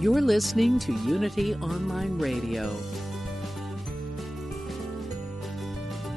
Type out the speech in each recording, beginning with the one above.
You're listening to Unity Online Radio,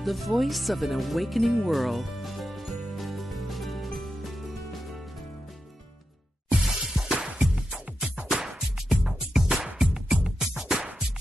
the voice of an awakening world.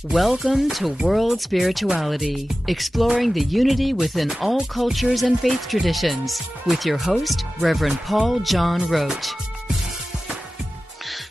Welcome to World Spirituality, exploring the unity within all cultures and faith traditions, with your host, Reverend Paul John Roach.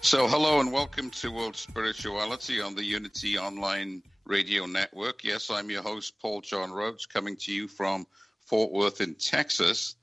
So, hello and welcome to World Spirituality on the Unity Online Radio Network. Yes, I'm your host, Paul John Roach, coming to you from Fort Worth in Texas.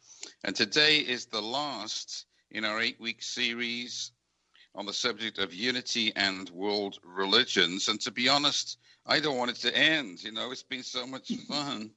And today is the last in our eight week series on the subject of unity and world religions. And to be honest, I don't want it to end. You know, it's been so much fun.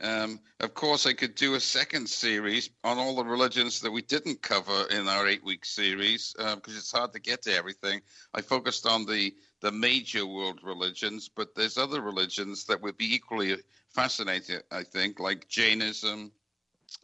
Um, of course, I could do a second series on all the religions that we didn't cover in our eight-week series because uh, it's hard to get to everything. I focused on the the major world religions, but there's other religions that would be equally fascinating. I think, like Jainism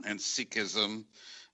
and Sikhism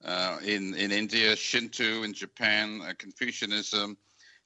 uh, in in India, Shinto in Japan, uh, Confucianism,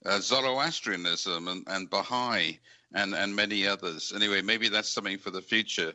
uh, Zoroastrianism, and, and Baha'i, and and many others. Anyway, maybe that's something for the future.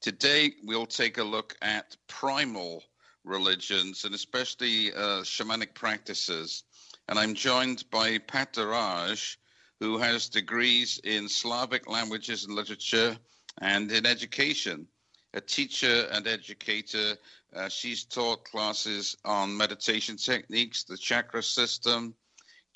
Today we'll take a look at primal religions and especially uh, shamanic practices. And I'm joined by Pat Dorraj, who has degrees in Slavic languages and literature and in education. A teacher and educator uh, she's taught classes on meditation techniques, the chakra system,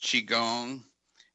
Qigong,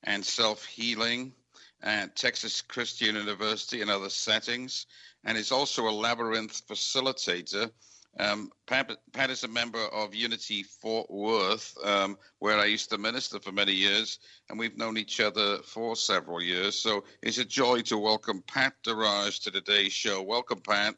and self healing at Texas Christian University and other settings, and is also a labyrinth facilitator. Um, Pat, Pat, is a member of Unity Fort Worth, um, where I used to minister for many years, and we've known each other for several years. So it's a joy to welcome Pat Dorraj to today's show. Welcome, Pat.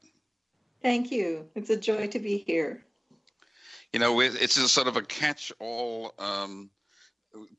Thank you. It's a joy to be here. You know, it's a sort of a catch-all um,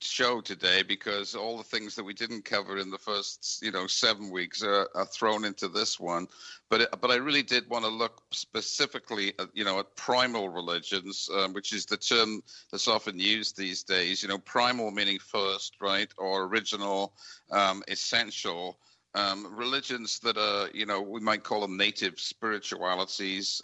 show today because all the things that we didn't cover in the first, you know, seven weeks are, are thrown into this one. But but I really did want to look specifically, at, you know, at primal religions, um, which is the term that's often used these days. You know, primal meaning first, right, or original, um, essential um, religions that are, you know, we might call them native spiritualities,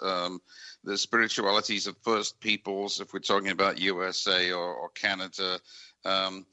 um, the spiritualities of First Peoples, if we're talking about USA or, or Canada. Um,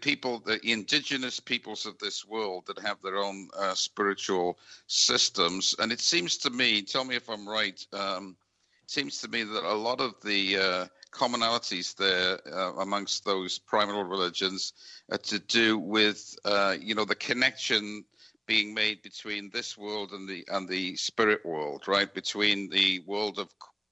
people, the indigenous peoples of this world that have their own uh, spiritual systems. And it seems to me, tell me if I'm right, um, it seems to me that a lot of the uh, commonalities there uh, amongst those primal religions uh, to do with uh, you know the connection being made between this world and the and the spirit world, right? Between the world of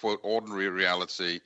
quote ordinary reality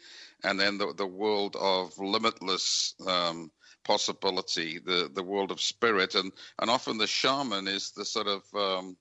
and then the, the world of limitless um, possibility, the the world of spirit, and and often the shaman is the sort of um,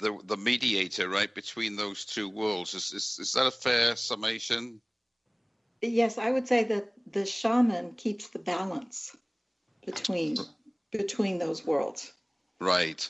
the the mediator, right, between those two worlds. Is, is is that a fair summation? Yes, I would say that the shaman keeps the balance between between those worlds. Right.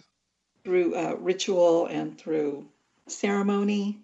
Through uh, ritual and through ceremony,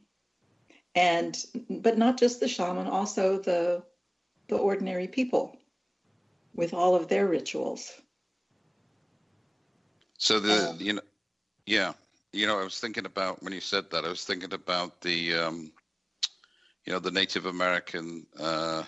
and but not just the shaman, also the the ordinary people with all of their rituals. So the um, you know, yeah, you know, I was thinking about when you said that. I was thinking about the um, you know, the Native American uh,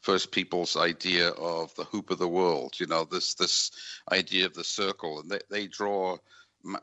First Peoples idea of the hoop of the world. You know, this this idea of the circle, and they they draw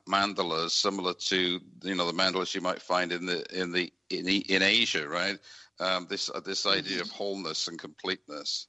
mandalas similar to you know the mandalas you might find in the in the in, in Asia, right? Um, this uh, this idea of mm-hmm. wholeness and completeness.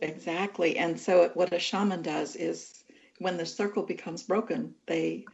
Exactly, and so what a shaman does is when the circle becomes broken, they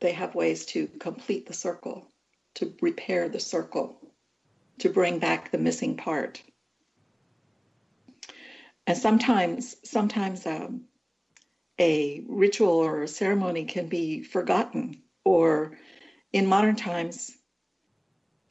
they have ways to complete the circle, to repair the circle to bring back the missing part. and sometimes sometimes um, a ritual or a ceremony can be forgotten or in modern times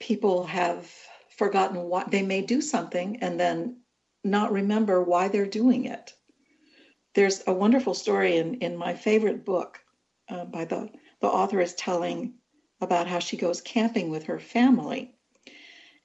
people have forgotten what they may do something and then not remember why they're doing it. There's a wonderful story in, in my favorite book uh, by the the author is telling about how she goes camping with her family.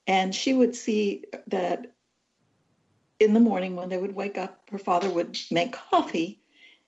And she would see that in the morning when they would wake up, her father would make coffee.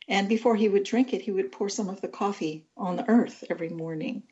And before he would drink it, he would pour some of the coffee on the earth every morning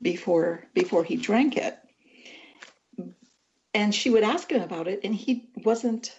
before before he drank it. And she would ask him about it, and he wasn't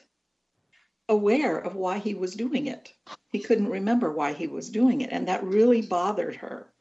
aware of why he was doing it. He couldn't remember why he was doing it, and that really bothered her.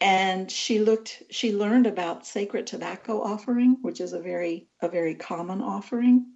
and she looked she learned about sacred tobacco offering which is a very a very common offering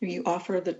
you offer the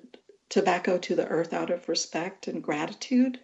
tobacco to the earth out of respect and gratitude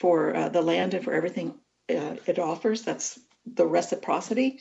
for uh, the land and for everything uh, it offers that's the reciprocity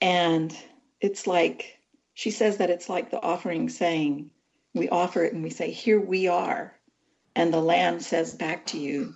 and it's like she says that it's like the offering saying we offer it and we say here we are and the land says back to you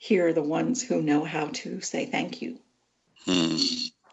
here are the ones who know how to say thank you. Hmm.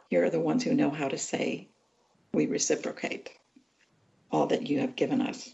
Here are the ones who know how to say, we reciprocate all that you have given us.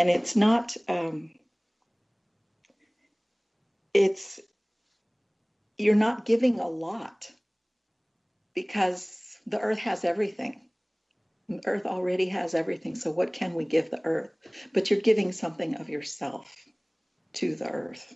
And it's not, um, it's, you're not giving a lot because the earth has everything. The earth already has everything. So, what can we give the earth? But you're giving something of yourself to the earth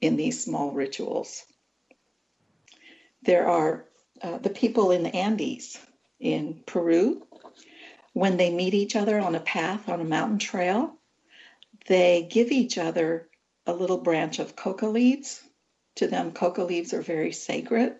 in these small rituals. There are uh, the people in the Andes in Peru, when they meet each other on a path on a mountain trail, they give each other a little branch of coca leaves. To them, coca leaves are very sacred.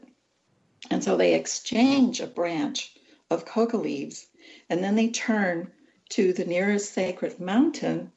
And so they exchange a branch of coca leaves and then they turn to the nearest sacred mountain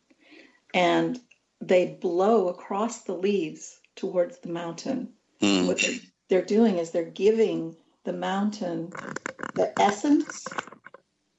and they blow across the leaves towards the mountain. Mm. What they're, they're doing is they're giving the mountain the essence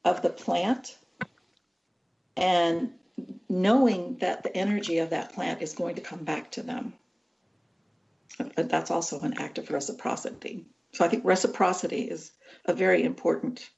of the plant and knowing that the energy of that plant is going to come back to them. But That's also an act of reciprocity. So I think reciprocity is a very important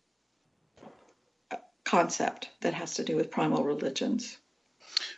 uh, concept that has to do with primal religions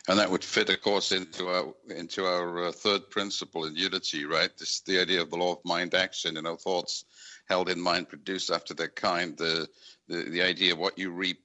and that would fit, of course, into our into our uh, third principle in unity, right? This the idea of the law of mind action. You know, thoughts held in mind produce after their kind. The the, the idea of what you reap,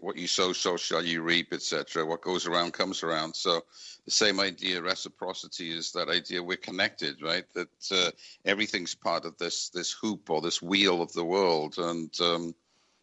what you sow, so shall you reap, etc. What goes around comes around. So the same idea, reciprocity, is that idea we're connected, right? That uh, everything's part of this this hoop or this wheel of the world, and um,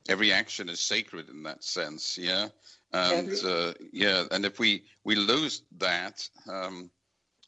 every action is sacred in that sense. Yeah and uh, yeah, and if we we lose that, um,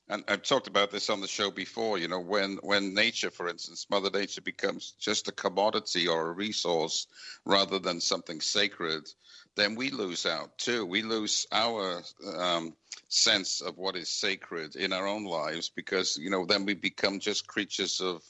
and I've talked about this on the show before. You know, when when nature, for instance, Mother Nature becomes just a commodity or a resource rather than something sacred, then we lose out too. We lose our um, sense of what is sacred in our own lives because you know then we become just creatures of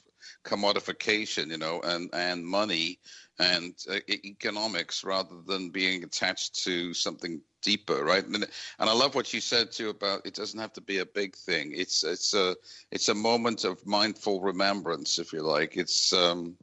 commodification, you know, and and money and uh, economics rather than being attached to something deeper, right? And, and I love what you said too about it doesn't have to be a big thing. It's it's a it's a moment of mindful remembrance, if you like. It's um,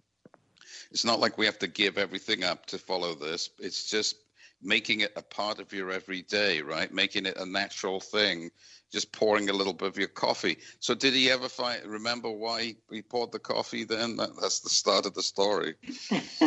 it's not like we have to give everything up to follow this. It's just making it a part of your everyday, right? Making it a natural thing just pouring a little bit of your coffee. So did he ever find remember why he poured the coffee then? That, that's the start of the story.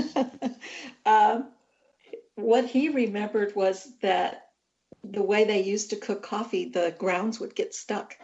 um, what he remembered was that the way they used to cook coffee, the grounds would get stuck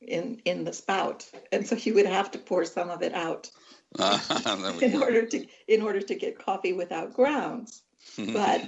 in in the spout, and so he would have to pour some of it out in order to in order to get coffee without grounds. but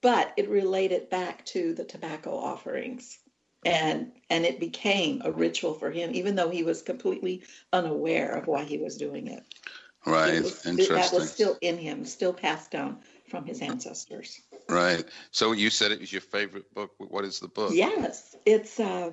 but it related back to the tobacco offerings. And and it became a ritual for him even though he was completely unaware of why he was doing it. Right. was, interesting that was still in him still passed down from his ancestors right. So you said it was your favorite book. What is the book? Yes. It's uh,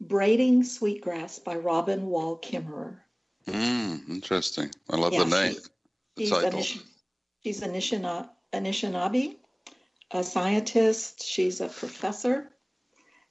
braiding sweetgrass by robin wall kimmerer. Mm, interesting. I love yeah, the name. She's, Anish- she's Anishinaabe, Anishinaabe, a scientist. She's a professor,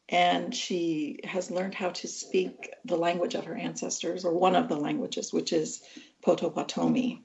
and she has learned how to speak the language of her ancestors, or one of the languages, which is Potawatomi.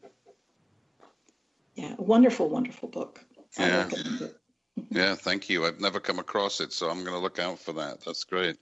Yeah, wonderful, wonderful book. Yeah. Yeah, thank you. I've never come across it, so I'm going to look out for that. That's great.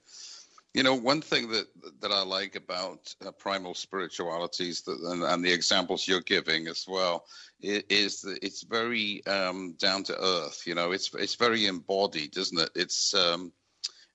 You know, one thing that that I like about uh, primal spiritualities that, and, and, the examples you're giving as well is, that it's very um, down to earth. You know, it's it's very embodied, isn't it? It's um,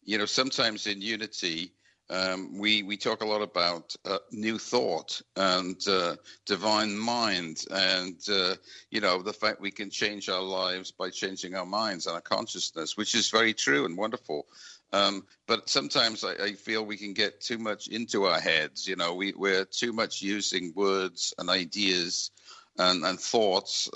you know, sometimes in unity, um, we we talk a lot about uh, new thought and uh, divine mind, and uh, you know the fact we can change our lives by changing our minds and our consciousness, which is very true and wonderful. Um, but sometimes I, I, feel we can get too much into our heads. You know, we, we're too much using words and ideas and, and thoughts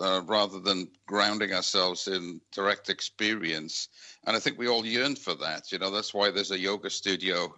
uh, rather than grounding ourselves in direct experience. And I think we all yearn for that. You know, that's why there's a yoga studio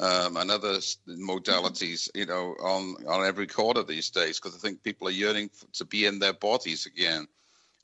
um, and other modalities, you know, on, on every corner these days, because I think people are yearning to be in their bodies again.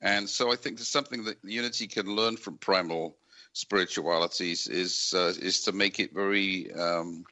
And so I think there's something that Unity can learn from primal spiritualities is uh, is to make it very um,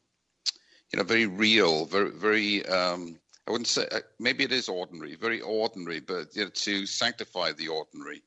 you know very real, very very um, I wouldn't say uh, maybe it is ordinary, very ordinary, but you know, to sanctify the ordinary.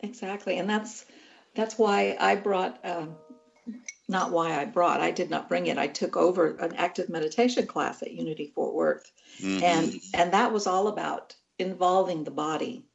Exactly, and that's that's why I brought. Um, not why I brought. I did not bring it. I took over an active meditation class at Unity Fort Worth, mm-hmm. and and that was all about involving the body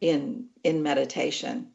in in meditation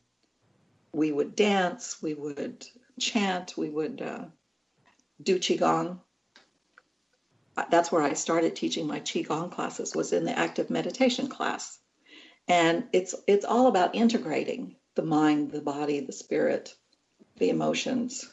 we would dance, we would chant, we would uh, do qigong. Uh, that's where I started teaching my qigong classes. Was in the active meditation class, and it's it's all about integrating the mind, the body, the spirit, the emotions.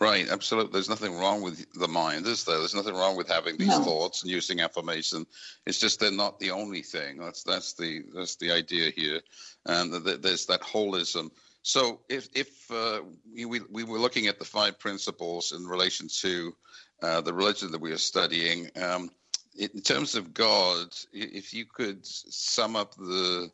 Right, absolutely. There's nothing wrong with the mind, is there? There's nothing wrong with having these no. thoughts and using affirmation. It's just they're not the only thing. That's that's the that's the idea here, and there's that holism. So if if uh, we we were looking at the five principles in relation to uh, the religion that we are studying, um, in terms of God, if you could sum up the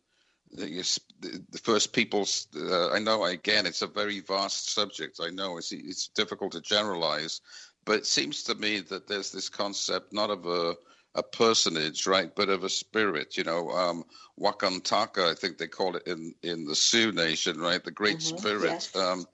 the, the first people's uh, i know again it's a very vast subject i know it's it's difficult to generalize but it seems to me that there's this concept not of a a personage right but of a spirit you know um Wakan Tanka i think they call it in in the sioux nation right the great mm-hmm, spirit yes. um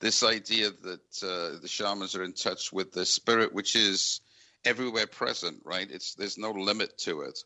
this idea that uh, the shamans are in touch with the spirit which is everywhere present right it's there's no limit to it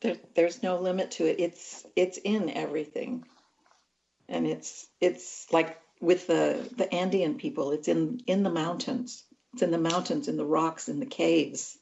there, there's no limit to it. It's it's in everything, and it's it's like with the the Andean people. It's in in the mountains. It's in the mountains, in the rocks, in the caves.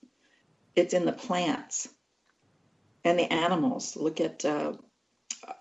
It's in the plants and the animals. Look at uh,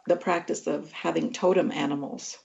the practice of having totem animals.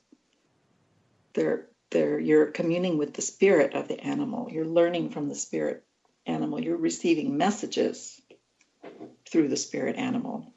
They're they're you're communing with the spirit of the animal. You're learning from the spirit animal. You're receiving messages through the spirit animal.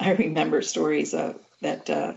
I remember stories of that uh,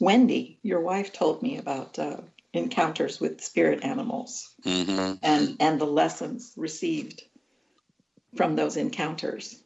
Wendy, your wife, told me about uh, encounters with spirit animals mm-hmm. and and the lessons received from those encounters.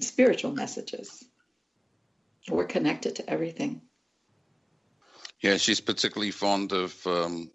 Spiritual messages. We're connected to everything. Yeah, she's particularly fond of, um,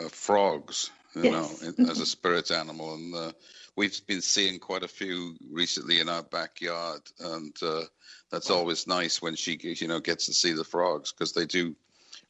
of frogs, you yes. know, as a spirit animal, and uh, we've been seeing quite a few recently in our backyard, and uh, that's always nice when she, you know, gets to see the frogs because they do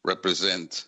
represent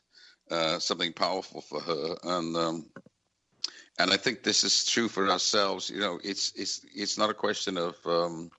uh, something powerful for her, and um, and I think this is true for ourselves. You know, it's it's it's not a question of um,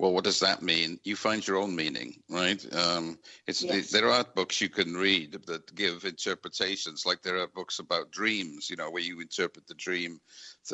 well, what does that mean? You find your own meaning, right? Um, it's yes. it, there are books you can read that give interpretations, like there are books about dreams, you know, where you interpret the dream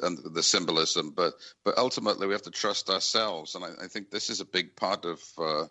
and the symbolism. But but ultimately, we have to trust ourselves, and I, I think this is a big part of uh,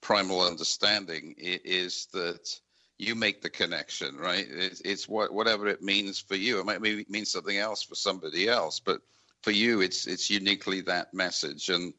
primal understanding. Is that you make the connection, right? It's, it's what whatever it means for you. It might mean something else for somebody else, but for you, it's it's uniquely that message and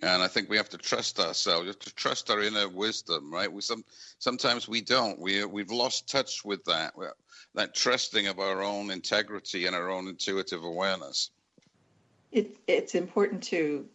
and I think we have to trust ourselves. We have to trust our inner wisdom, right? We some sometimes we don't. We we've lost touch with that that trusting of our own integrity and our own intuitive awareness. it, it's important to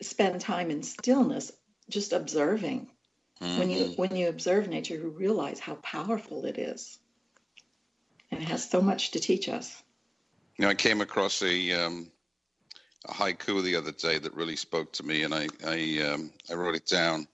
spend time in stillness, just observing. Mm-hmm. When you when you observe nature, you realize how powerful it is, and it has so much to teach us. You know, I came across a, um, a haiku the other day that really spoke to me, and I I, um, I wrote it down. In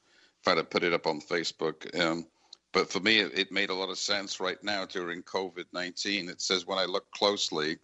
fact, I put it up on Facebook. Um, but for me, it, it, made a lot of sense right now during COVID 19. It says, When I look closely,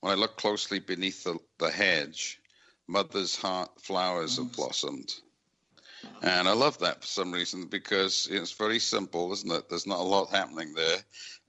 when I look closely beneath the, the hedge, mother's heart flowers have blossomed. And I love that for some reason because it's very simple, isn't it? There's not a lot happening there.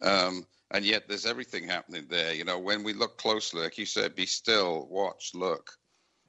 Um, and yet there's everything happening there. You know, when we look closely, like you said, be still, watch, look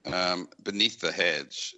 um, beneath the hedge.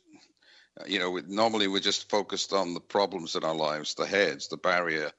You know, normally we're just focused on the problems in our lives, the hedge, the barrier.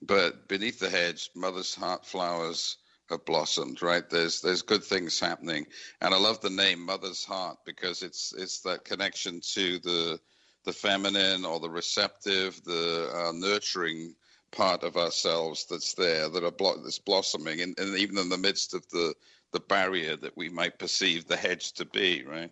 But beneath the hedge, mother's heart flowers have blossomed, right? There's there's good things happening, and I love the name Mother's Heart because it's it's that connection to the the feminine or the receptive, the uh, nurturing part of ourselves that's there that are blo- that's blossoming, and, and even in the midst of the the barrier that we might perceive the hedge to be, right?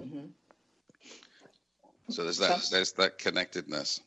Mm-hmm. So there's that there's that connectedness.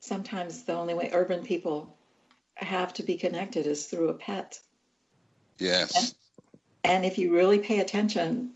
Sometimes the only way urban people have to be connected is through a pet. Yes. And, and if you really pay attention,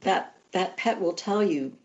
that that pet will tell you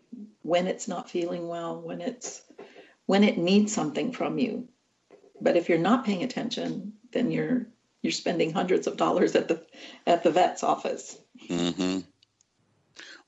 when it's not feeling well, when it's when it needs something from you. But if you're not paying attention, then you're you're spending hundreds of dollars at the at the vet's office. Mm-hmm.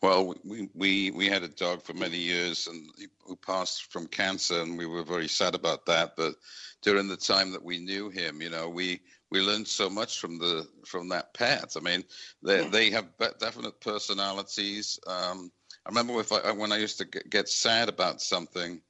Well, we, we we had a dog for many years, and who passed from cancer, and we were very sad about that. But during the time that we knew him, you know, we we learned so much from the from that pet. I mean, they yeah. they have definite personalities. Um, I remember if I, when I used to get sad about something,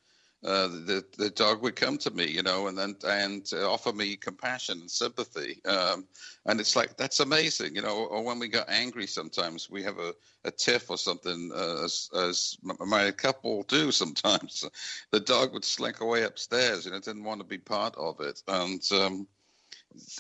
uh, the the dog would come to me, you know, and then and offer me compassion and sympathy. Um, and it's like that's amazing, you know. Or when we got angry, sometimes we have a, a tiff or something, uh, as as my couple do sometimes. The dog would slink away upstairs, you know, didn't want to be part of it, and um,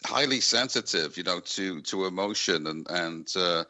highly sensitive, you know, to to emotion and and uh,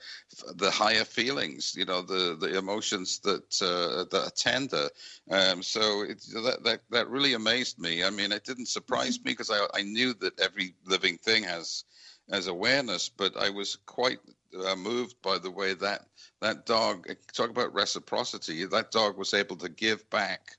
the higher feelings, you know, the the emotions that uh, that are tender. Um, so it, that that that really amazed me. I mean, it didn't surprise me because I I knew that every living thing has has awareness, but I was quite uh, moved by the way that that dog talk about reciprocity. That dog was able to give back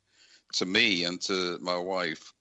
to me and to my wife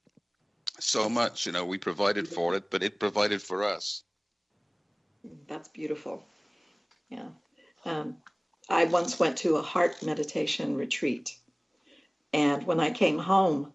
so much. You know, we provided for it, but it provided for us. That's beautiful. Yeah. Um, I once went to a heart meditation retreat. And when I came home,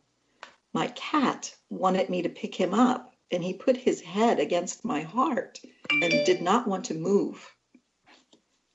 my cat wanted me to pick him up. And he put his head against my heart and did not want to move.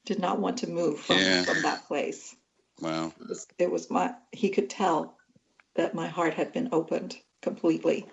Did not want to move from, yeah. from that place. Wow. It was, it was my, he could tell that my heart had been opened completely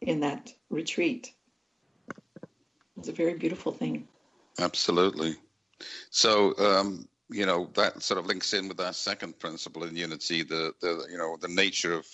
in that retreat. It's a very beautiful thing. Absolutely. So, um, you know, that sort of links in with our second principle in unity, the, the you know, the nature of,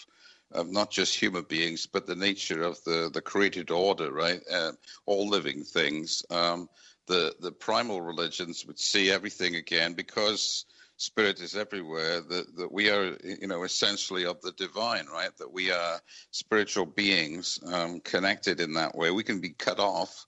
of not just human beings, but the nature of the, the created order, right? Uh, all living things. Um, the, the primal religions would see everything again because spirit is everywhere that, that we are you know essentially of the divine right? That we are spiritual beings um, connected in that way. We can be cut off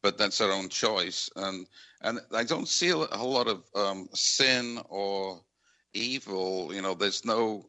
but that's our own choice. And and i don't see a whole lot of um, sin or evil you know there's no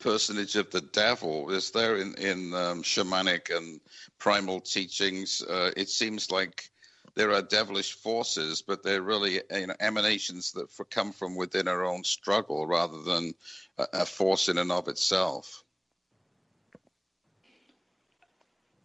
personage of the devil is there in in um, shamanic and primal teachings? Uh, it seems like there are devilish forces, but they're really you know, emanations that for, come from within our own struggle rather than a, a force in and of itself.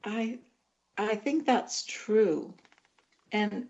I I think that's true. And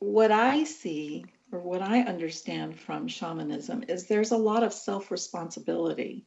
what I see or what I understand from shamanism is there's a lot of self-responsibility.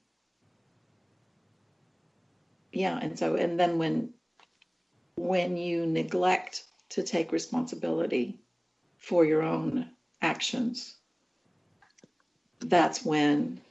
Yeah, and so and then when when you neglect to take responsibility for your own actions, that's when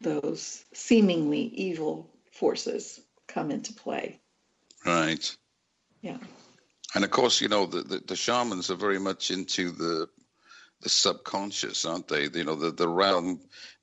those seemingly evil forces come into play. Right. Yeah. And of course, you know, the, the, the, shamans are very much into the the subconscious, aren't they? You know, the the realm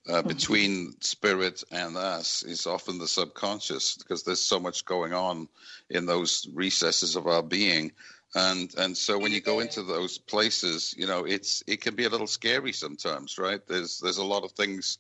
uh, mm-hmm. between spirit and us is often the subconscious because there's so much going on in those recesses of our being and and so when you go into those places you know it's it can be a little scary sometimes right? There's there's a lot of things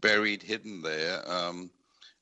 buried hidden there um,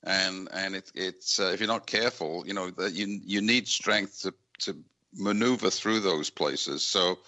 and and it, it's uh, if you're not careful you know that you you need strength to to maneuver through those places. So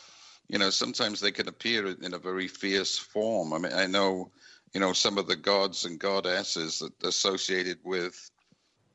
you know sometimes they can appear in a very fierce form. I mean i know you know, some of the gods and goddesses that associated with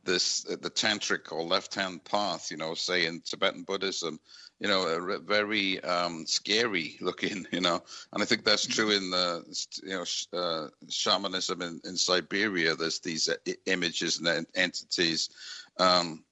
this, uh, the tantric or left-hand path, you know, say in Tibetan Buddhism, you know, very um, scary looking, you know, and I think that's true in the, you know, uh, shamanism in, in Siberia. There's these uh, images and entities. Um,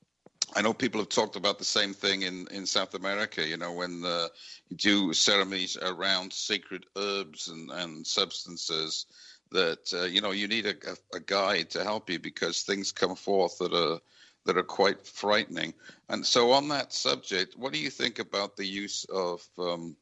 I know people have talked about the same thing in, in South America, you know, when uh, you do ceremonies around sacred herbs and, and substances, that uh, you know you need a, a, guide to help you because things come forth that are that are quite frightening. And so, on that subject, what do you think about the use of um,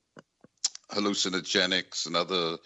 hallucinogenics and other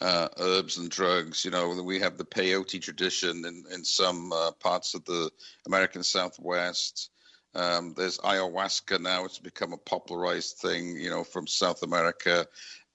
uh, herbs and drugs? You know, we have the peyote tradition in in some uh, parts of the American Southwest. Um, there's ayahuasca now; it's become a popularized thing, you know, from South America.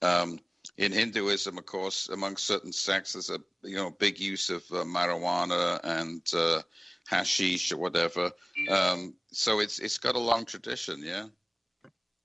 Um, in Hinduism, of course, among certain sects, there's a you know big use of uh, marijuana and uh, hashish or whatever. Um, so it's it's got a long tradition, yeah.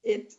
It,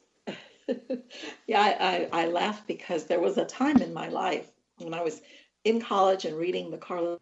yeah, I, I, I laugh because there was a time in my life when I was in college and reading the Carlos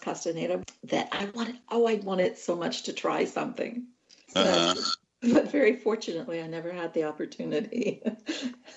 Castaneda that I wanted. Oh, I wanted so much to try something. Uh-huh but very fortunately, I never had the opportunity.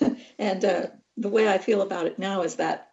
and uh, the way I feel about it now is that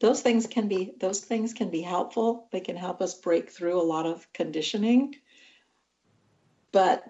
those things can be those things can be helpful. They can help us break through a lot of conditioning, but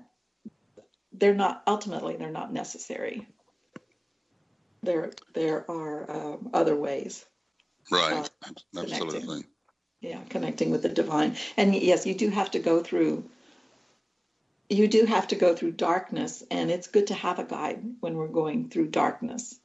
they're not ultimately they're not necessary. There there are um, other ways. Right. Absolutely. Connecting. Yeah, connecting with the divine. And yes, you do have to go through you do have to go through darkness and it's good to have a guide when we're going through darkness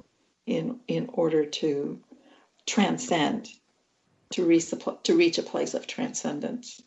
in in order to transcend to reach to reach a place of transcendence.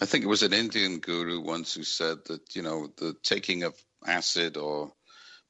I think it was an indian guru once who said that you know the taking of acid or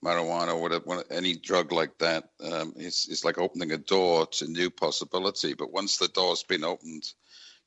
marijuana or whatever, any drug like that um, is, is like opening a door to new possibility. But once the door's been opened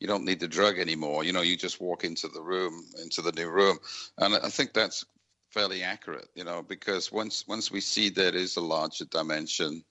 you don't need the drug anymore. You know, you just walk into the room, into the new room, and I think that's fairly accurate. You know, because once once we see there is a larger dimension,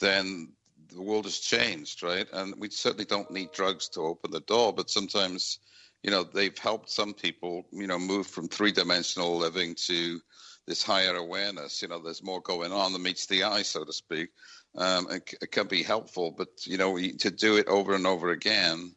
then the world has changed, right? And we certainly don't need drugs to open the door, but sometimes, you know, they've helped some people, you know, move from three-dimensional living to this higher awareness. You know, there's more going on than meets the eye, so to speak. Um, it, it can be helpful, but you know, to do it over and over again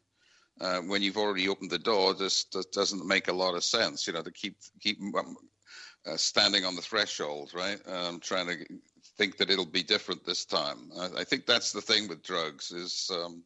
uh, when you've already opened the door just, just, doesn't make a lot of sense. You know, to keep keep um, uh, standing on the threshold, right? Um, trying to think that it'll be different this time. I, I think that's the thing with drugs is um,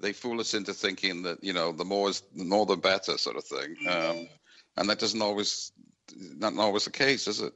they fool us into thinking that you know the more is the more the better sort of thing, um, and that doesn't always not always the case, is it?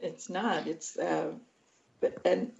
It's not. It's uh, and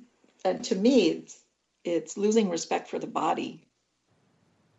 and to me, it's it's losing respect for the body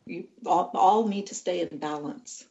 you all, all need to stay in balance.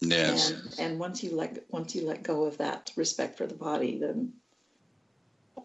Yes. And, and once you let once you let go of that respect for the body, then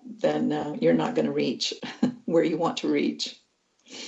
then uh, you're not going to reach where you want to reach.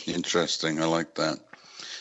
Interesting. I like that.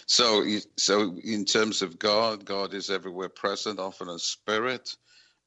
So, so in terms of God, God is everywhere present, often a spirit.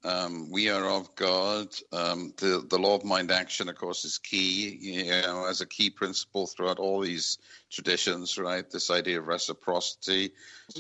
Um, we are of God. Um, the the law of mind action, of course, is key. You know, as a key principle throughout all these traditions, right? This idea of reciprocity,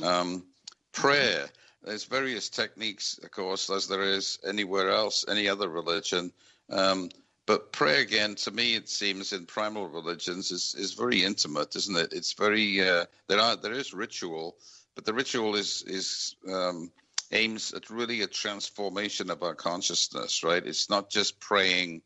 um, prayer. There's various techniques, of course, as there is anywhere else, any other religion. Um, but prayer, again, to me, it seems in primal religions is is very intimate, isn't it? It's very uh, there are there is ritual, but the ritual is is um, aims at really a transformation of our consciousness, right? It's not just praying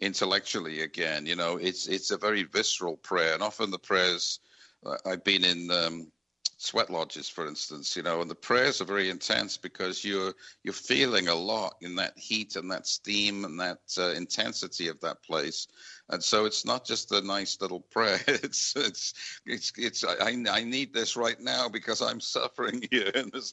intellectually again. You know, it's it's a very visceral prayer, and often the prayers uh, I've been in um, sweat lodges, for instance, you know, and the prayers are very intense because you're you're feeling a lot in that heat and that steam and that uh, intensity of that place, and so it's not just a nice little prayer. It's it's it's it's I I need this right now because I'm suffering here in this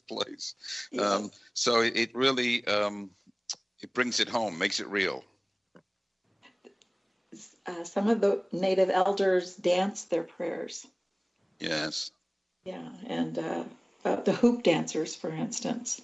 place. Yes. Um, so it, it really um, it brings it home, makes it real. Uh, some of the native elders dance their prayers. Yes. Yeah, and uh, uh, the hoop dancers, for instance,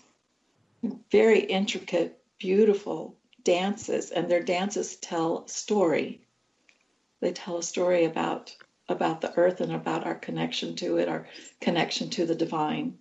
very intricate, beautiful dances, and their dances tell story. They tell a story about about the earth and about our connection to it, our connection to the divine.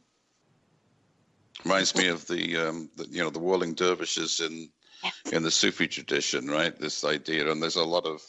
Reminds me of the, um, the you know the whirling dervishes in yes. in the Sufi tradition, right? This idea, and there's a lot of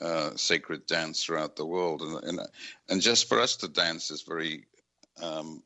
uh, sacred dance throughout the world, and, and and just for us to dance is very um,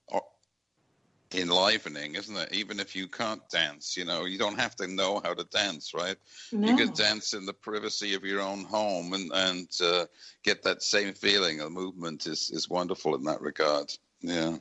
enlivening, isn't it? Even if you can't dance, you know, you don't have to know how to dance, right? No. You can dance in the privacy of your own home and and uh, get that same feeling. The movement is is wonderful in that regard. Yeah.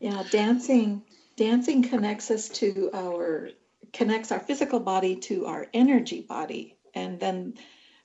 Yeah, dancing dancing connects us to our connects our physical body to our energy body, and then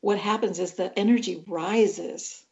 what happens is the energy rises.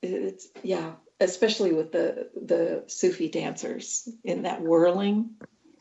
It's yeah, especially with the the Sufi dancers in that whirling.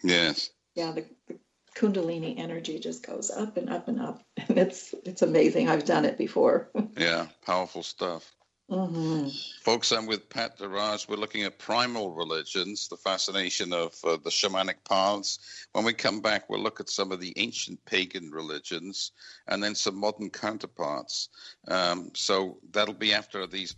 Yes. Yeah, the, the Kundalini energy just goes up and up and up, and it's it's amazing. I've done it before. yeah, powerful stuff. Mm-hmm. Folks, I'm with Pat Dorraj. We're looking at primal religions, the fascination of uh, the shamanic paths. When we come back, we'll look at some of the ancient pagan religions and then some modern counterparts. Um, so that'll be after these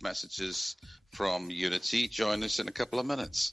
messages from Unity. Join us in a couple of minutes.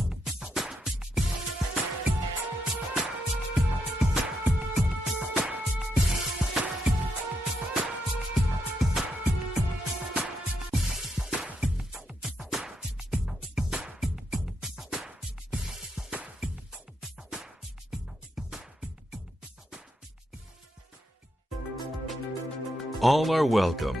Are welcome.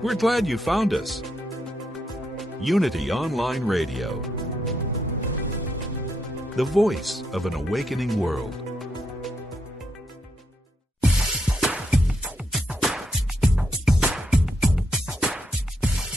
We're glad you found us. Unity Online Radio, the voice of an awakening world.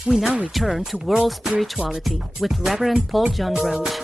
We now return to World Spirituality with Reverend Paul John Roach.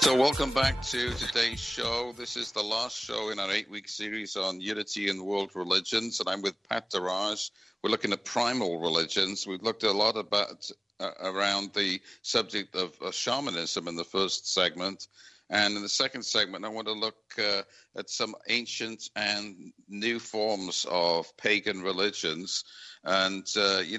So, welcome back to today's show. This is the last show in our eight week series on unity in world religions, and I'm with Pat Dorraj. We're looking at primal religions. We've looked a lot about uh, around the subject of shamanism in the first segment. And in the second segment, I want to look uh, at some ancient and new forms of pagan religions. And, uh, you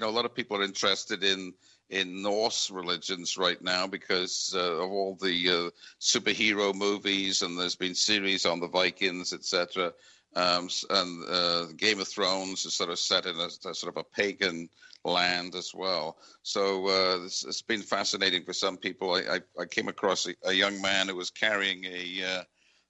know, a lot of people are interested in in Norse religions right now because uh, of all the uh, superhero movies, and there's been series on the Vikings, etc. Um, and uh, Game of Thrones is sort of set in a, a sort of a pagan land as well. So uh, it's, it's been fascinating for some people. I, I, I came across a, a, young man who was carrying a, uh,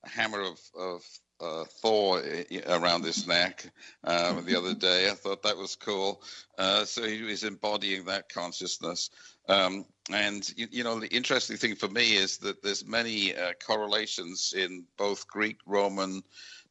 a hammer of, of uh, Thor around his neck um, the other day. I thought that was cool. Uh, so he was embodying that consciousness. Um, and you, you, know, the interesting thing for me is that there's many uh, correlations in both Greek, Roman,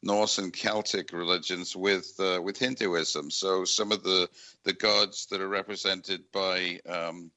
Norse, and Celtic religions with uh, with Hinduism. So some of the the gods that are represented by um,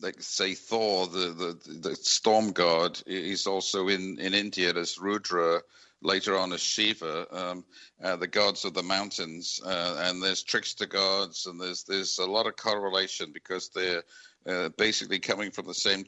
like say Thor, the, the the storm god, is also in in India as Rudra later on as Shiva, um, uh, the gods of the mountains, uh, and there's trickster gods, and there's there's a lot of correlation because they're uh, basically coming from the same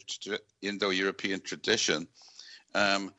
Indo-European tradition. Um,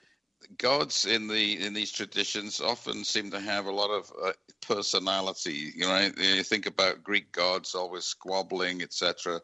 gods in the in these traditions often seem to have a lot of uh, personality. You know, you think about Greek gods always squabbling, etc.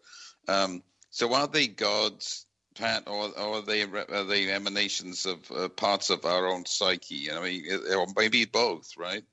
Um, so are they gods Pat, or, or are they are they emanations of uh, parts of our own psyche? I mean, or maybe both, right?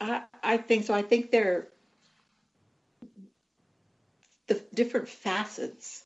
I I think so. I think they're the different facets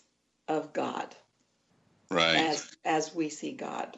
of God, right? As as we see God,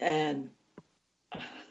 and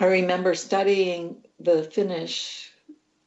I remember studying the Finnish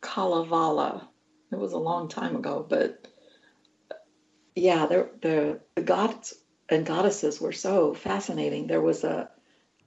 Kalevala. It was a long time ago, but yeah, the the gods and goddesses were so fascinating. There was a,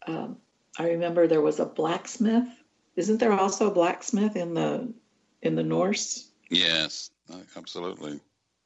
um, I remember there was a blacksmith. Isn't there also a blacksmith in the in the Norse? Yes, absolutely.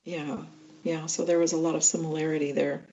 Yeah, yeah. So there was a lot of similarity there.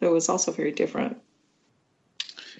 It was also very different.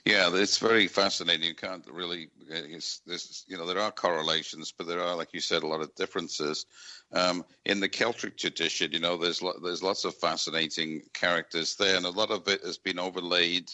Yeah, it's very fascinating. You can't really, it's, this, you know, there are correlations, but there are, like you said, a lot of differences. Um, in the Celtic tradition, you know, there's lo- there's lots of fascinating characters there, and a lot of it has been overlaid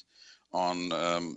on um,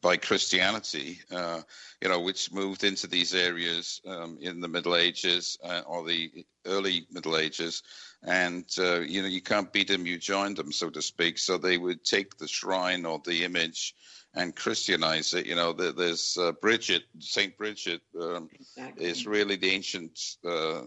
by Christianity, uh, you know, which moved into these areas um, in the Middle Ages uh, or the early Middle Ages, and uh, you know, you can't beat them, you join them, so to speak. So they would take the shrine or the image and Christianize it. You know, there's uh, Bridget, Saint Bridget, um, exactly. is really the ancient uh,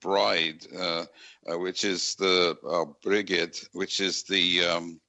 bride, uh, uh which is the uh, Brigid, which is the um,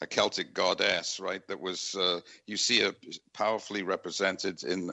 a Celtic goddess, right? That was uh, you see it powerfully represented in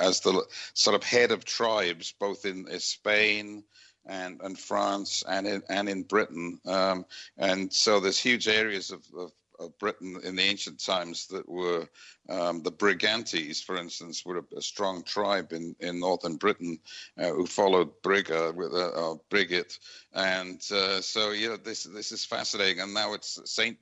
as the sort of head of tribes, both in Spain and, and France and in, and in Britain. Um, and so there's huge areas of, of of Britain in the ancient times that were um, the Brigantes, for instance, were a, a, strong tribe in, in northern Britain uh, who followed Brigga with a, a Brigit, and uh, so you know this this is fascinating. And now it's Saint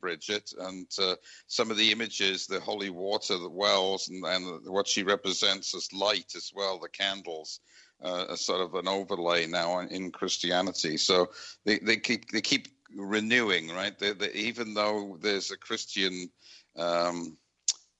Bridget, and uh, some of the images, the holy water, the wells, and, and what she represents as light as well, the candles. Uh, a sort of an overlay now in Christianity. So they, they keep they keep renewing, right? They, they, even though there's a Christian um,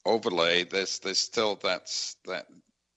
overlay, there's there's still that that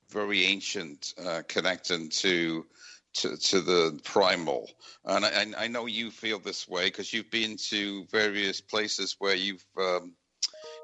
very ancient uh, connection to, to to the primal. And I, I know you feel this way because you've been to various places where you've um,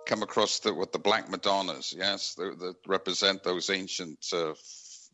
come across the what the Black Madonnas, yes, that represent those ancient uh,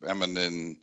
feminine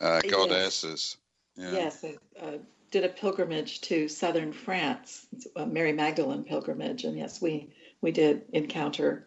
uh, goddesses. Yes, yes uh, did a pilgrimage to southern France, Mary Magdalene pilgrimage, and yes, we we did encounter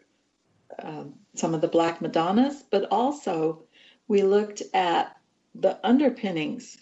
um, some of the Black Madonnas, but also we looked at the underpinnings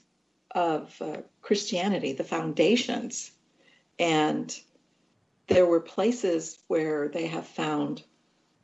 of uh, Christianity, the foundations, and there were places where they have found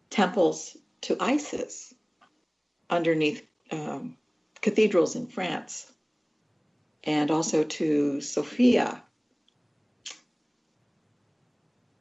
temples to Isis underneath um, cathedrals in France and also to Sophia.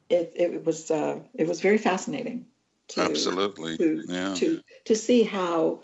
It, it was uh, it was very fascinating. To, Absolutely, to, yeah. to to see how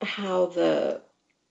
how the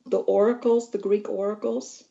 the oracles, the Greek oracles,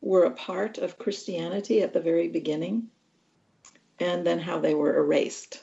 were a part of Christianity at the very beginning, and then how they were erased.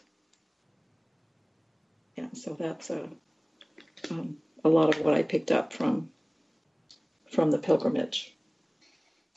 Yeah, so that's a um, a lot of what I picked up from from the pilgrimage.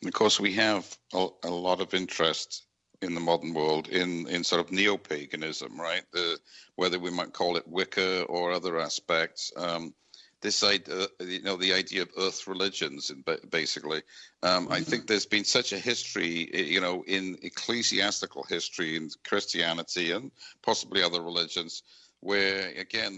Of course, we have a, a lot of interest in the modern world in, in sort of neo paganism, right? The, whether we might call it Wicca or other aspects. Um, this idea, you know, the idea of earth religions, basically. Um, mm-hmm. I think there's been such a history, you know, in ecclesiastical history in Christianity and possibly other religions, where again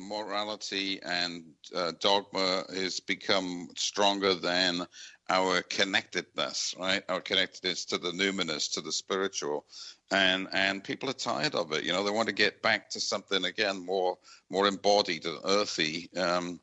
morality and uh, dogma has become stronger than our connectedness right? Our connectedness to the numinous to the spiritual. And and people are tired of it. You know they want to get back to something again more more embodied and earthy. Um,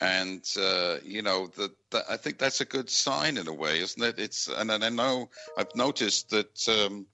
and uh, you know that, I think that's a good sign in a way, isn't it? It's and, and I know I've noticed that um,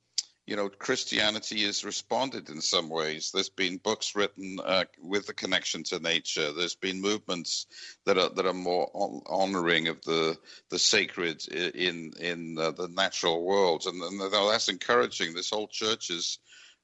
you know, Christianity has responded in some ways. There's been books written uh, with a connection to nature. There's been movements that are that are more honoring of the the sacred in in uh, the natural world, and, and, that's encouraging. This whole church is.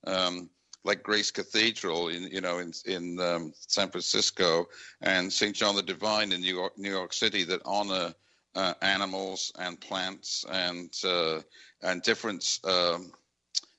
Um, like Grace Cathedral in you know in in um, San Francisco and St. John the Divine in New York New York City that honor uh, animals and plants and uh, and different um,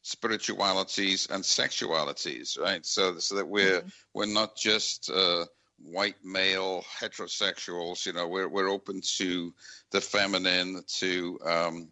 spiritualities and sexualities, right? So, so that we're mm-hmm. we're not just uh, white male heterosexuals. You know, we're we're open to the feminine, to um,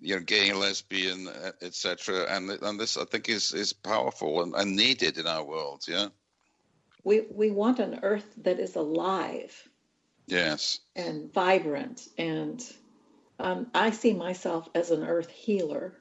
you know, gay, lesbian, etc. And and this I think is is powerful and, and needed in our world. Yeah. we we want an earth that is alive Yes. and vibrant and um, i see myself as an earth healer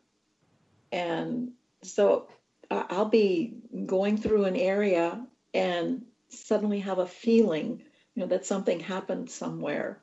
and so i'll be going through an area and suddenly have a feeling you know that something happened somewhere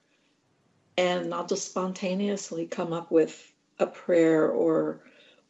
and i'll just spontaneously come up with a prayer or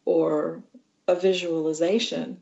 or a visualization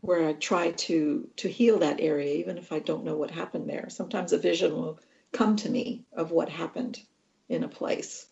where I try to to heal that area, even if I don't know what happened there. Sometimes a vision will come to me of what happened in a place.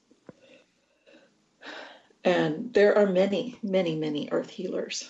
And there are many, many, many earth healers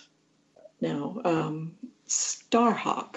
now. Um, Starhawk,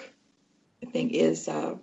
I think, is uh,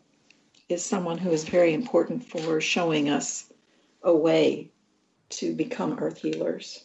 is someone who is very important for showing us a way to become earth healers.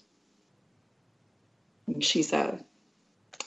And she's a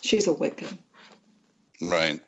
she's a Wiccan. Right.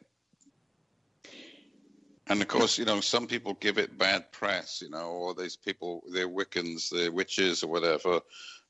And of course, you know, some people give it bad press, you know, or these people, they're Wiccans, they're witches or whatever.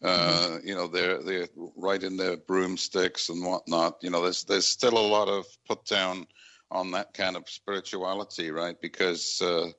Uh, you know, they're they're riding their broomsticks and whatnot. You know, there's there's still a lot of put down on that kind of spirituality, right? Because uh,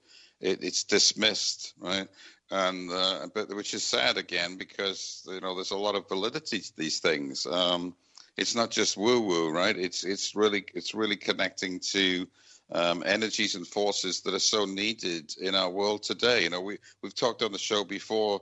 it, it's dismissed, right? And uh, but which is sad again because you know there's a lot of validity to these things. Um, it's not just woo woo, right? It's it's really it's really connecting to um, energies and forces that are so needed in our world today. You know, we we've talked on the show before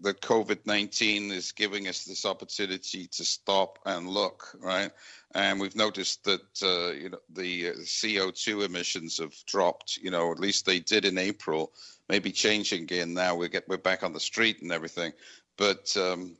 that COVID nineteen is giving us this opportunity to stop and look, right? And we've noticed that uh, you know the CO two emissions have dropped. You know, at least they did in April. Maybe changing again now. We get we're back on the street and everything, but um,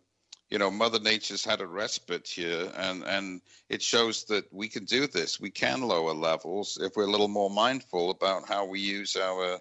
you know, Mother Nature's had a respite here, and and it shows that we can do this. We can lower levels if we're a little more mindful about how we use our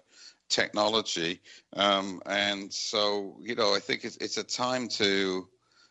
technology. Um, and so, you know, I think it's it's a time to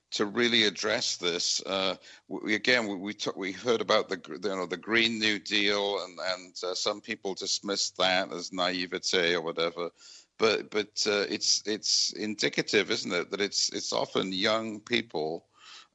to really address this. Uh, we, again, we we, we heard about the you know the Green New Deal, and and uh, some people dismissed that as naivete or whatever but but uh, it's it's indicative, isn't it, that it's it's often young people,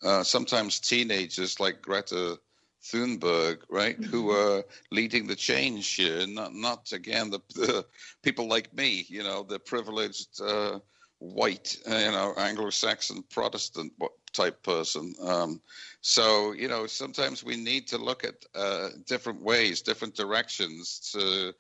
uh, sometimes teenagers like Greta Thunberg, right, mm-hmm. who are leading the change here, not not again the, the people like me, you know, the privileged uh, white, uh, you know, Anglo-Saxon Protestant type person. Um, so you know, sometimes we need to look at uh, different ways, different directions to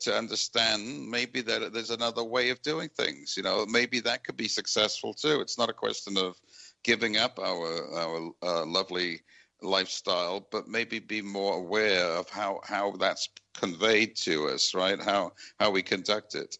to understand maybe that there's another way of doing things. You know, maybe that could be successful too. It's not a question of giving up our our uh, lovely lifestyle, but maybe be more aware of how how that's conveyed to us, right? How how we conduct it.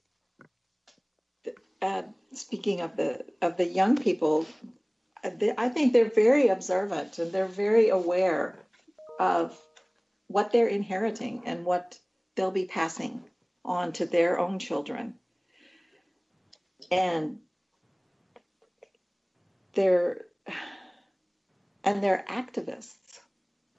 Uh, speaking of the of the young people, uh, I think they're very observant and they're very aware of what they're inheriting and what they'll be passing on to their own children. And they're and they're activists.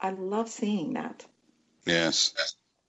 I love seeing that. Yes.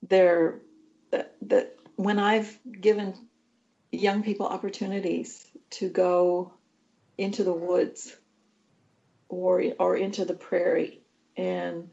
They're the, the when I've given young people opportunities to go into the woods or or into the prairie and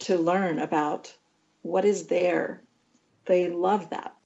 to learn about what is there they love that.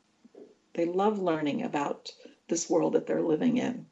They love learning about this world that they're living in.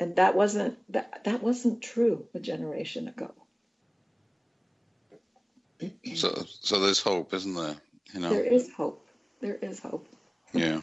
And that wasn't that that wasn't true a generation ago. So so there's hope, isn't there? You know. There is hope. There is hope. Yeah.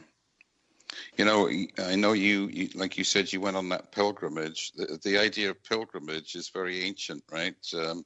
You know, I know you, you, like you said, you went on that pilgrimage. The, the idea of pilgrimage is very ancient, right? Um,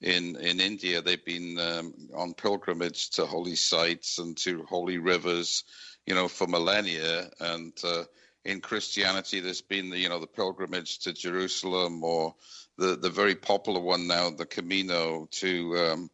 in in India, they've been um, on pilgrimage to holy sites and to holy rivers, you know, for millennia. And uh, in Christianity, there's been the you know the pilgrimage to Jerusalem, or the the very popular one now, the Camino to um,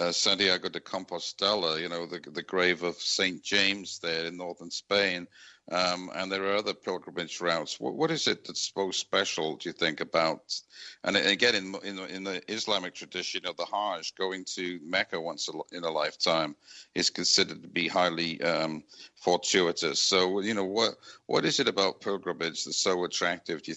uh, Santiago de Compostela. You know, the the grave of Saint James there in northern Spain. Um, and there are other pilgrimage routes. What, what is it that's so special, do you think, about? And again, in in, in the Islamic tradition of the Hajj, going to Mecca once in a lifetime is considered to be highly um, fortuitous. So, you know, what what is it about pilgrimage that's so attractive? Do you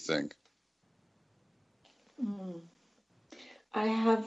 think? Mm. I have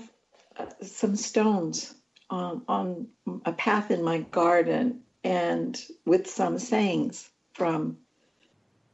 some stones on, on a path in my garden and with some sayings from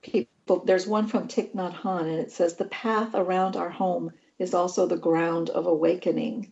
people. There's one from Thich Nhat Hanh, and it says, The path around our home is also the ground of awakening.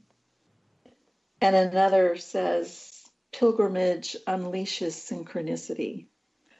And another says, Pilgrimage unleashes synchronicity.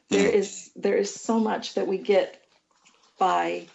There mm. is there is so much that we get by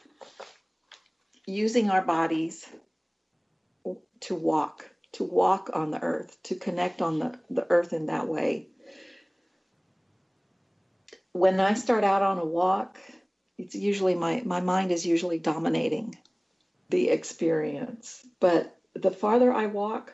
using our bodies to walk, to walk on the earth, to connect on the, the earth in that way. When I start out on a walk, it's usually my, my mind is usually dominating the experience. But the farther I walk,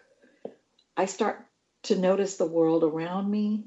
I start to notice the world around me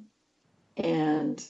and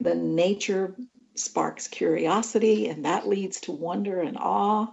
the nature sparks curiosity and that leads to wonder and awe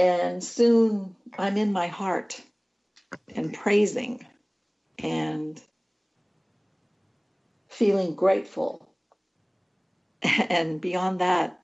and soon I'm in my heart and praising and feeling grateful. And beyond that,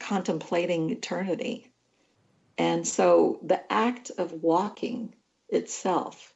contemplating eternity. And so the act of walking itself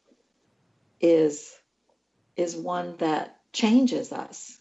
is, is one that changes us.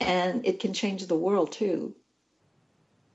And it can change the world too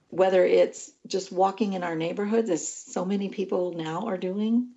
whether it's just walking in our neighborhoods, as so many people now are doing,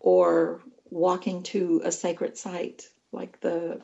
or walking to a sacred site like the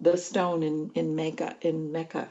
the stone in, in Mecca in Mecca,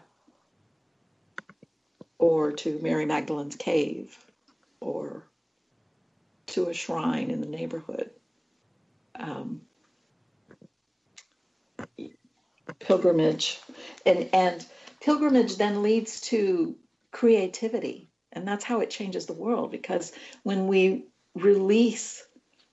or to Mary Magdalene's cave, or to a shrine in the neighborhood. Um, pilgrimage, and and pilgrimage then leads to creativity. And that's how it changes the world because when we release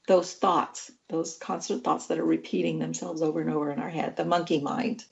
those thoughts, those constant thoughts that are repeating themselves over and over in our head, the monkey mind,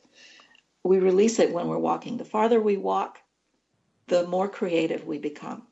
we release it when we're walking. The farther we walk, the more creative we become.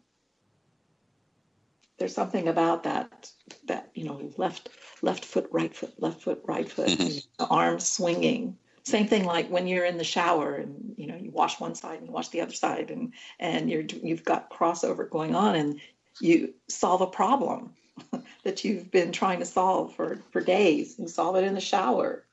There's something about that that you know left left foot right foot left foot right foot mm-hmm. arms swinging same thing like when you're in the shower and you know you wash one side and you wash the other side and and you're you've got crossover going on and you solve a problem that you've been trying to solve for for days. You solve it in the shower.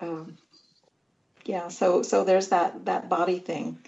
Um, yeah so so there's that that body thing.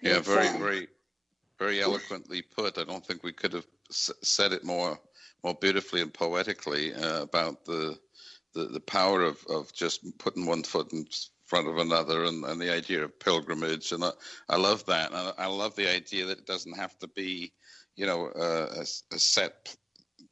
Yeah very uh, very very eloquently put. I don't think we could have said it more more beautifully and poetically uh, about the the, the power of, of just putting one foot in front of another and, and the idea of pilgrimage. And I, I love that. And I, love the idea that it doesn't have to be, you know, uh, a, a set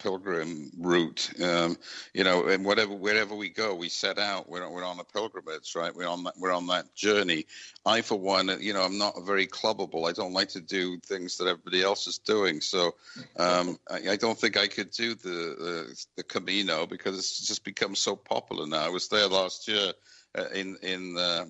pilgrim route. Um, you know, and whatever wherever we go, we set out. We're we're on a pilgrimage, right? We're on that we're on that journey. I, for one, you know, I'm not very clubbable. I don't like to do things that everybody else is doing. So um, I, I, don't think I could do the, the, the Camino because it's just become so popular now. I was there last year uh, in in uh,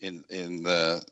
in in the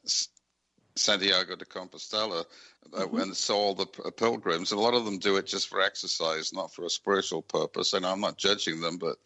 Santiago de Compostela uh, mm-hmm. and saw all the pilgrims. And a lot of them do it just for exercise, not for a spiritual purpose. And I'm not judging them, but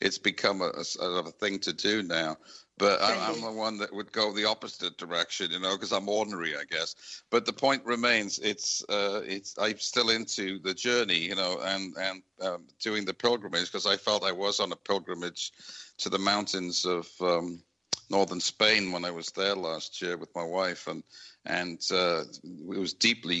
it's become a, a, a thing to do now. But I, am the one that would go the opposite direction, you know, because I'm ordinary, I guess. But the point remains, it's uh, it's I'm still into the journey, you know, and and um, doing the pilgrimage because I felt I was on a pilgrimage to the mountains of. Um, northern Spain when I was there last year with my wife, and and uh, it was deeply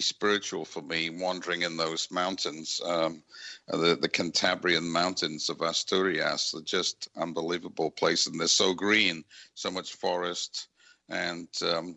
spiritual for me wandering in those mountains, um, the the Cantabrian mountains of Asturias, are just unbelievable place, and they're so green, so much forest, and um,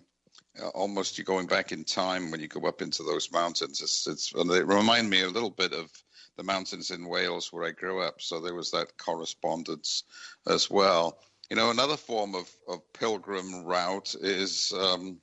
almost you're going back in time when you go up into those mountains. It's, it's they remind me a little bit of the mountains in Wales where I grew up, so there was that correspondence as well. You know, another form of, of pilgrim route is um,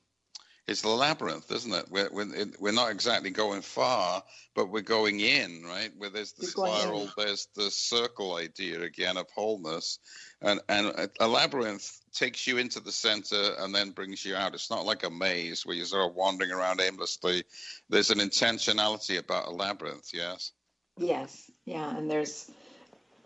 is the labyrinth, isn't it? We're, we're, we're not exactly going far, but we're going in, right? Where there's the spiral, there's the circle idea again of wholeness. And, and a labyrinth takes you into the center and then brings you out. It's not like a maze where you're sort of wandering around aimlessly. There's an intentionality about a labyrinth, yes? Yes, yeah. And there's,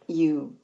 you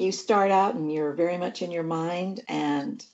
you start out and you're very much in your mind and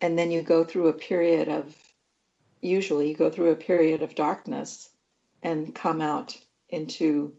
and then you go through a period of usually you go through a period of darkness and come out into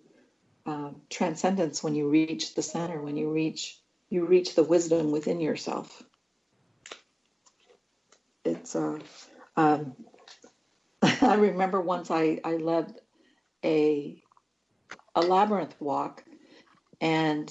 um, transcendence when you reach the center, when you reach you reach the wisdom within yourself. It's uh, um, I remember once I I led a a labyrinth walk, and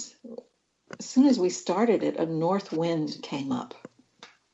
as soon as we started it, a north wind came up,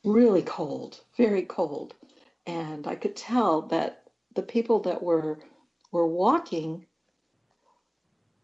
really cold, very cold, and I could tell that the people that were were walking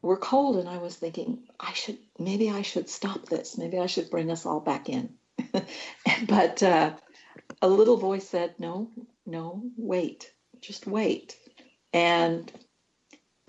were cold and I was thinking I should maybe I should stop this. Maybe I should bring us all back in. But uh, a little voice said no no wait just wait. And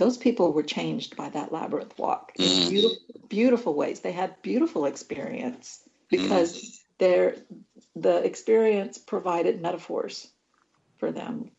those people were changed by that labyrinth walk in Mm. beautiful beautiful ways they had beautiful experience because their the experience provided metaphors for them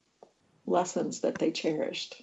lessons that they cherished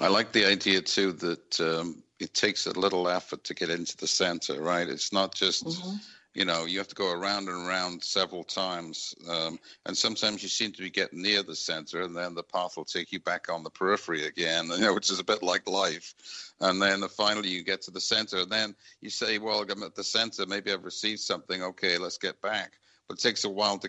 I like the idea too that um, it takes a little effort to get into the center, right? It's not just, Mhm. You know, you have to go around and around several times. Um, and sometimes you seem to be getting near the center, and then the path will take you back on the periphery again, you know, which is a bit like life. And then finally you get to the center, and then you say, well, I'm at the center. Maybe I've received something. Okay, let's get back. But it takes a while to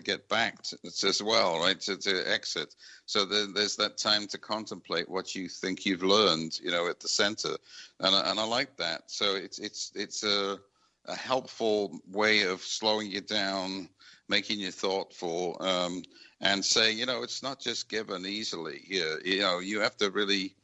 get back to, as well, right? To, to exit. So then there's that time to contemplate what you think you've learned, you know, at the center, and and I like that. So it's it's it's a a helpful way of slowing you down, making you thoughtful, um, and saying, you know, it's not just given easily. You, you know, you have to really.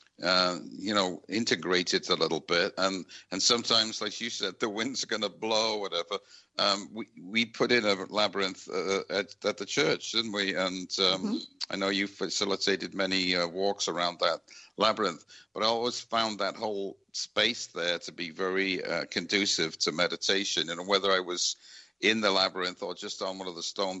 Uh, you know, integrate it a little bit, and and sometimes, like you said, the wind's going to blow, whatever. Um, we we put in a labyrinth uh, at, at the church, didn't we? And um, Mhm. I know you facilitated many uh, walks around that labyrinth, but I always found that whole space there to be very uh, conducive to meditation. And whether I was in the labyrinth or just on one of the stone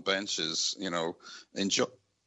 benches, you know, enjoy,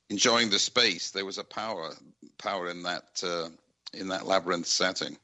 enjoying the space, there was a power power in that uh, in that labyrinth setting.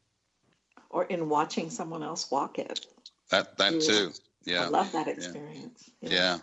or in watching someone else walk it. That that Yeah. too, yeah. I love that experience. Yeah.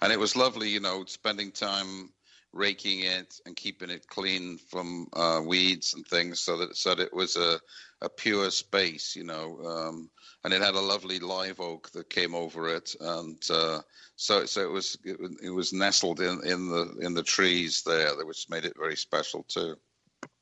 And it was lovely, you know, spending time raking it and keeping it clean from uh, weeds and things so that so that it was a, a pure space, you know. Um, and it had a lovely live oak that came over it and uh, so so it was it, was- it was nestled in, in the in the trees there, which made it very special too.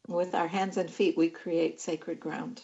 With our hands and feet, we create sacred ground.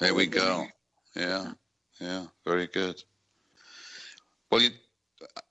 There we go. Yeah, yeah, very good. Well, you,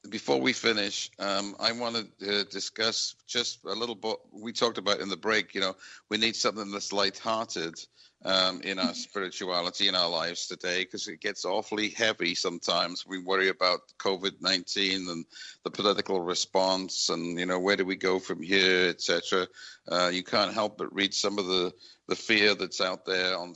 before we finish, um, I want to uh, discuss just a little bit. We talked about in the break. You know, we need something that's lighthearted um, in our spirituality in our lives today because it gets awfully heavy sometimes. We worry about COVID nineteen and the political response, and you know, where do we go from here, etc. Uh, you can't help but read some of the the fear that's out there on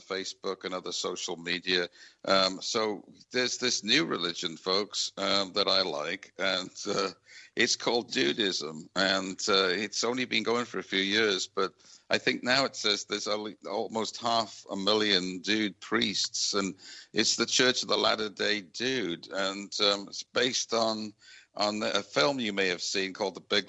Facebook and other social media. Um, so there's this new religion, folks, um, that I like, and uh, it's called Dudeism, and uh, it's only been going for a few years, but I think now it says there's only, almost half a million dude priests, and it's the Church of the Latter Day Dude, and um, it's based on on a film you may have seen called The Big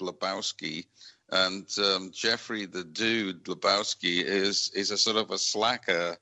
Lebowski and um, Jeffrey the Dude Lebowski is is a sort of a slacker,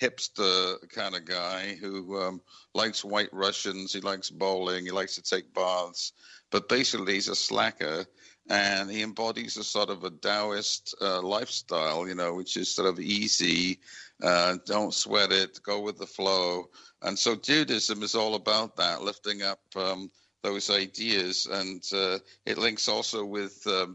hipster kind of guy who um, likes White Russians. He likes bowling. He likes to take baths, but basically he's a slacker, and he embodies a sort of a Taoist uh, lifestyle, you know, which is sort of easy. Uh, don't sweat it. Go with the flow. And so Dudeism is all about that, lifting up. Um, those ideas, and uh, it links also with um,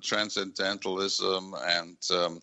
transcendentalism and um,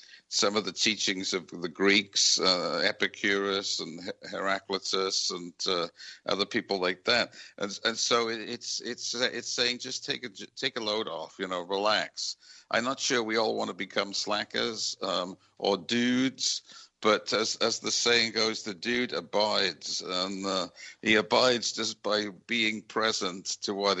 some of the teachings of the Greeks, uh, Epicurus and Heraclitus, and uh, other people like that. And, and so it, it's it's it's saying just take a take a load off, you know, relax. I'm not sure we all want to become slackers um, or dudes. But as as the saying goes, the dude abides, and uh, he abides just by being present to what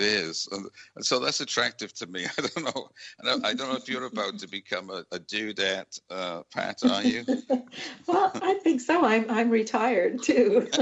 is, and, and so that's attractive to me. I don't know, I don't, I don't know if you're about to become a, a dudette, uh, Pat. Are you? well, I think so. I'm I'm retired too,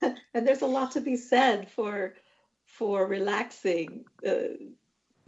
and there's a lot to be said for for relaxing. Uh,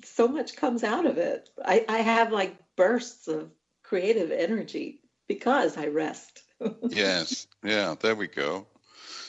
so much comes out of it. I, I have like bursts of creative energy because I rest. yes. Yeah. There we go.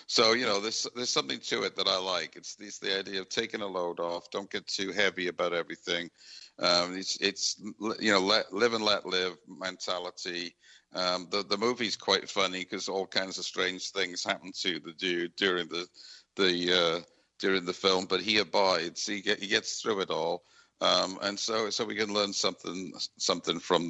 So you know, there's there's something to it that I like. It's, it's the idea of taking a load off. Don't get too heavy about everything. Um, it's it's you know, let, live and let live mentality. Um, the the movie's quite funny because all kinds of strange things happen to the dude during the the uh, during the film, but he abides. He get, he gets through it all. Um, and so so we can learn something something from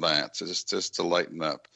that just just to lighten up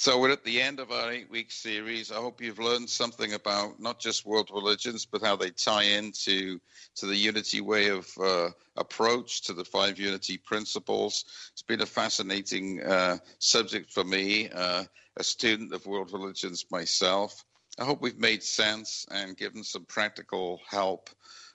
so we're at the end of our eight week series. I hope you've learned something about not just world religions, but how they tie into to the unity way of uh, approach to the five unity principles. It's been a fascinating uh, subject for me, uh, a student of world religions myself. I hope we've made sense and given some practical help.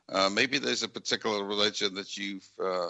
Uh, maybe there's a particular religion that you've uh,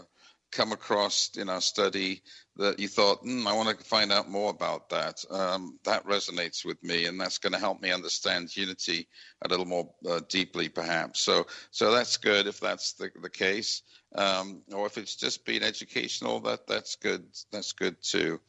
come across in our study that you thought, mm, I want to find out more about that. Um, that resonates with me, and that's going to help me understand unity a little more uh, deeply, perhaps. So, so that's good if that's the, the case. Um, or if it's just been educational, that that's good. That's good too.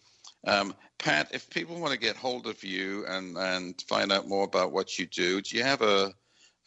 Um, Pat, if people want to get hold of you and and find out more about what you do, do you have a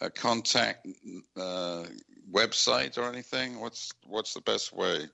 a contact uh, website or anything? What's what's the best way?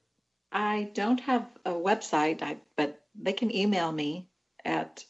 I don't have a website, I, but they can email me at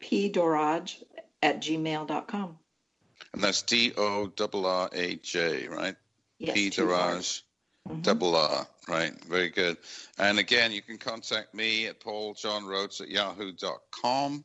pdorraj at gmail.com. And that's D O R R A J, right? Yes, P Dorraj, Mhm. double R, right? Very good. And again, you can contact me at pauljohnrhodes at yahoo.com.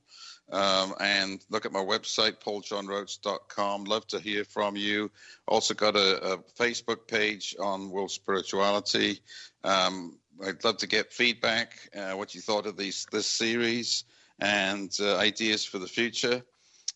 Um, and look at my website, pauljohnrhodes.com. Love to hear from you. Also got a, a Facebook page on World Spirituality. Um, I'd love to get feedback, uh, what you thought of these this series, and uh, ideas for the future.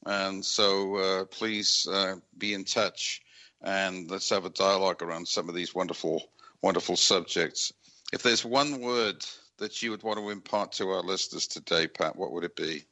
And so uh, please uh, be in touch, and let's have a dialogue around some of these wonderful, wonderful subjects. If there's one word that you would want to impart to our listeners today, Pat, what would it be?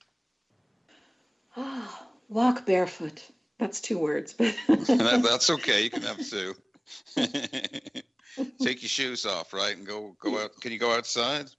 Ah, walk barefoot. That's two words, but That- that's okay. You can have two. Take your shoes off, right, and go go out. Can you go outside?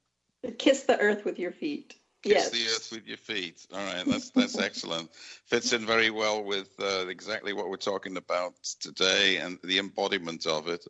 kiss the earth with your feet. Kiss yes. the earth with your feet. All right, that's that's excellent. Fits in very well with uh, exactly what we're talking about today and the embodiment of it.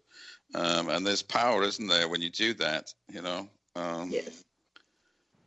Um, and there's power, isn't there, when you do that? You know. Um, Yes.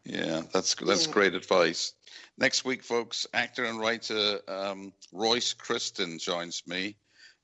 Yeah, that's that's Yeah. great advice. Next week, folks, actor and writer um, Royce Christyn joins me.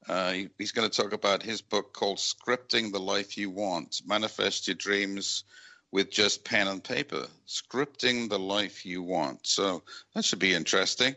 Uh, he- he's going to talk about his book called "Scripting the Life You Want: Manifest Your Dreams with Just Pen and Paper." Scripting the life you want. So that should be interesting.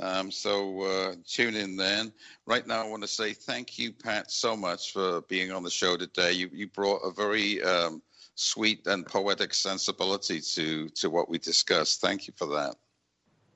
Um, so uh, tune in then. Right now, I want to say thank you, Pat, so much for being on the show today. You you brought a very um, sweet and poetic sensibility to to what we discussed. Thank you for that.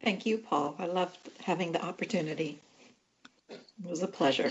Thank you, Paul. I loved having the opportunity. It was a pleasure.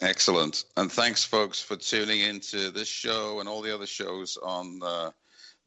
Excellent. And thanks, folks, for tuning into this show and all the other shows on uh,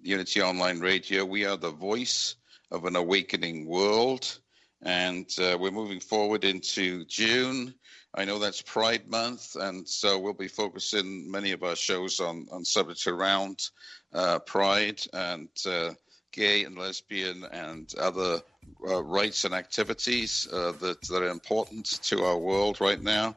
Unity Online Radio. We are the voice of an awakening world. And uh, we're moving forward into June. I know that's Pride Month. And so we'll be focusing many of our shows on, on subjects around uh, pride and uh, gay and lesbian and other uh, rights and activities uh, that, that are important to our world right now.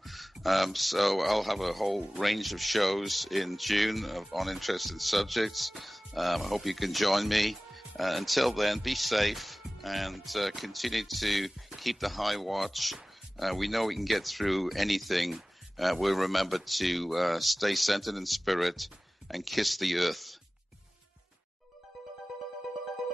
Um, so I'll have a whole range of shows in June on interesting subjects. Um, I hope you can join me. Uh, until then, be safe and uh, continue to keep the high watch. Uh, we know we can get through anything. Uh, we'll remember to uh, stay centered in spirit and kiss the earth.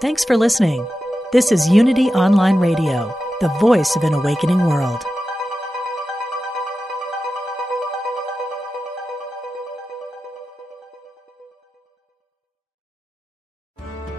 Thanks for listening. This is Unity Online Radio, the voice of an awakening world.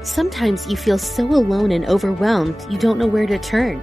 Sometimes you feel so alone and overwhelmed you don't know where to turn.